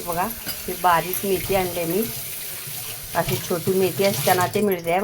हे बघा ही बारीक मेथी आणली मी. अशी छोटी मेथी असताना ते मिळते.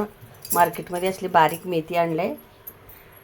मार्केटमध्ये असली बारीक मेथी आणले.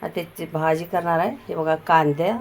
त्याची भाजी करणार आहे. हे बघा कांद्या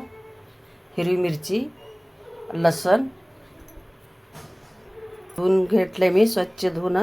हिरवी मिरची लसण. धुवून घेतले मी स्वच्छ धुवून.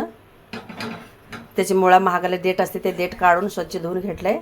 त्याची मुळा महागाला देठ असते ते देठ काढून स्वच्छ धुवून घेतले.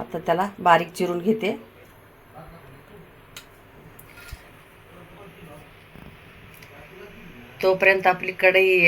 आता त्याला बारीक चिरून घेते. तोपर्यंत आपली कढई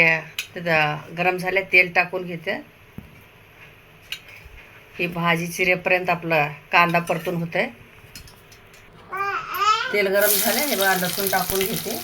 गरम झाल्या तेल टाकून घेते. ही भाजी चिरेपर्यंत आपलं कांदा परतून होतंय. तेल गरम झालं हे बघा लसूण टाकून घेते.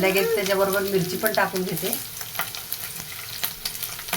लगेच त्याच्याबरोबर मिरची पण टाकून घेते.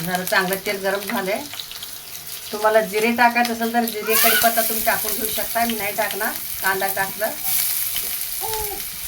जरा चांगलं तेल गरम झालंय. तुम्हाला जिरे टाकायचं असेल तर जिरे कढीपत्ता तुम्ही टाकून घेऊ शकता. मी नाही टाकणार कांदा टाकलं.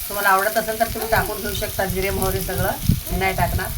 तुम्हाला आवडत असेल तर तुम्ही टाकून घेऊ शकता जिरे मोहरी सगळं. मी नाही टाकणार.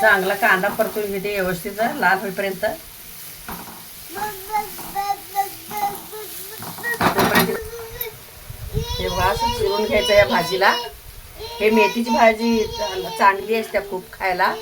चांगला कांदा परतून घेते व्यवस्थित लाल होईपर्यंत. हे बघा चिरून घ्यायचं या भाजीला. हे मेथीची भाजी चांगली असते खूप खायला.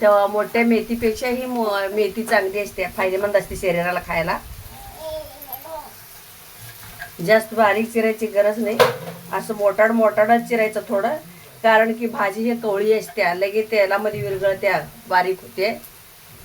तेव्हा मोठ्या मेथीपेक्षा ही मेथी चांगली असते फायदेमंद असते शरीराला खायला. जास्त बारीक चिरायची गरज नाही. असं मोटाड मोटाडच चिरायचं थोडं. कारण की भाजी ही कवळी असते लगेच तेलामध्ये विरघळत्या बारीक होते.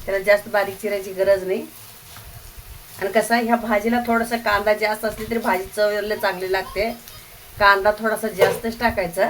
त्याला जास्त बारीक चिरायची गरज नाही. आणि कसं आहे, ह्या भाजीला थोडासा कांदा जास्त असली तरी भाजी चवला चांगली लागते. कांदा थोडासा जास्तच टाकायचा.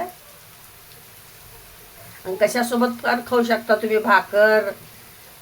आणि कशासोबत पण खाऊ शकता तुम्ही भाकर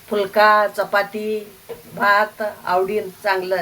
फुलका चपाती भात आवडीन चांगलं.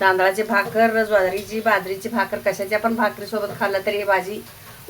तांदळाची भाकर ज्वारीची बाजरीची भाकर कशाच्या पण भाकरीसोबत खाल्लं तरी ही भाजी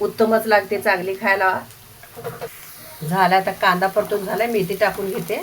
उत्तमच लागते चांगली खायला. झाला आता कांदा परतून झाला मेथी टाकून घेते.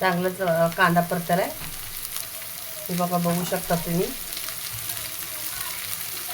चांगलंच कांदा परतालाय. हे बघा बघू शकता तुम्ही.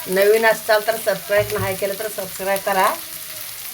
नवीन असाल तर सबस्क्राईब नाही केलं तर सबस्क्राईब करा.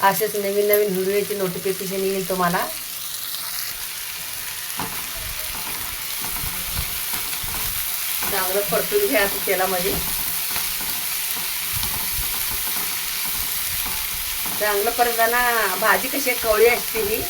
असेच नवीन नवीन व्हिडिओची नोटिफिकेशन येईल तुम्हाला. चांगलं परतून घ्या आता तेलामध्ये म्हणजे. चांगलं परताना भाजी कशी कवळी असते ही.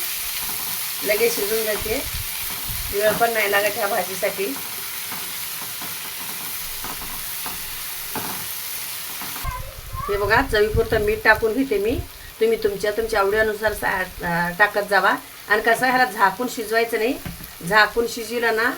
लगेच शिजून जाते. वेळ पण नाही लागत ह्या भाजीसाठी. हे बघा चवीपुरतं मीठ टाकून घेते मी. तुम्ही तुमच्या तुमच्या आवडीनुसार सा- टाकत जावा. आणि कसं आहे, ह्याला झाकून शिजवायचं नाही. झाकून शिजलं ना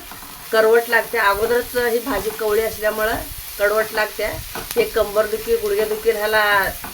करवट लागते. अगोदरच ही भाजी कवळी असल्यामुळं कडवट लागते. हे कंबरदुखी गुडघेदुखी ह्याला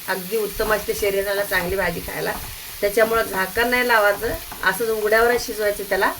अगदी उत्तम असते शरीराला चांगली भाजी खायला. त्याच्यामुळं झाकण नाही लावायचं. असंच उघड्यावरच शिजवायचं त्याला.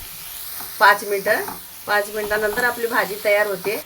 पाच मिनटं. पाच मिनटानंतर आपली भाजी तयार होते.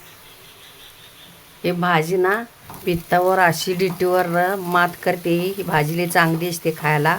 हे भाजी ना पित्तावर ॲसिडिटीवर मात करते. ही भाजीली चांगली असते खायला.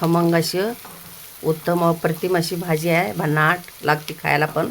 खमंग अशी उत्तम अप्रतिम अशी भाजी आहे. भन्नाट लागते खायला पण.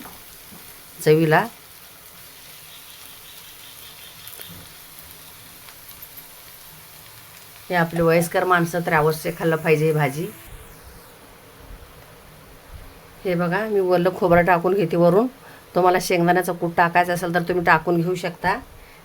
चवीला. हे आपले वयस्कर माणसं तर अवश्य खाल्लं पाहिजे ही भाजी. हे बघा मी वरलं खोबरं टाकून घेते वरून. तुम्हाला शेंगदाण्याचं कूट टाकायचं असेल तर तुम्ही टाकून घेऊ शकता.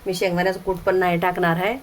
मी शेंगदाण्याचं कूट पण नाही टाकणार आहे.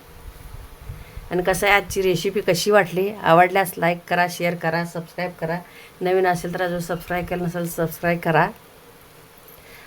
आणि कसं आहे आजची रेसिपी कशी वाटली? आवडल्यास लाईक करा शेअर करा सबस्क्राईब करा. नवीन असेल तर अजून सबस्क्राईब केलं नसेल सबस्क्राईब करा.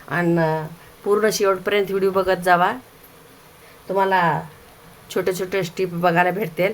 आणि पूर्ण शेवटपर्यंत व्हिडिओ बघत जावा. तुम्हाला छोटे छोटे स्टीप बघायला भेटतील.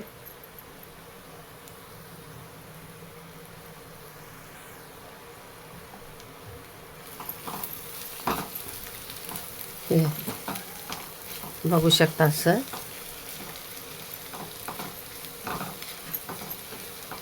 बघू शकता सर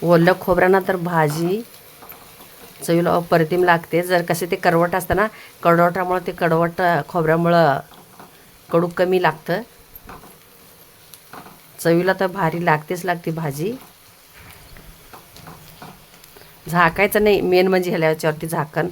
ओलं खोबऱ्यानं तर भाजी चवीला परतीम लागते. जर कसे ते करवट असतं ना कडवटामुळं ते कडवट खोबऱ्यामुळं कडू कमी लागतं. चवीला तर भारी लागतेच लागते भाजी. झाकायचं नाही मेन म्हणजे ह्याला याच्यावरती झाकण.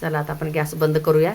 चला आता आपण गॅस बंद करूया.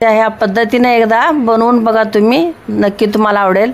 ह्या पद्धतीने एकदा बनवून बघा तुम्ही नक्की तुम्हाला आवडेल.